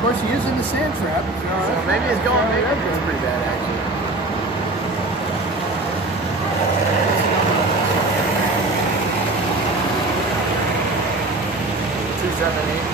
Of course, he is in the sand trap. So maybe it's going, maybe it's pretty bad, actually. Two seven eight.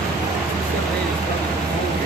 Two seven eight the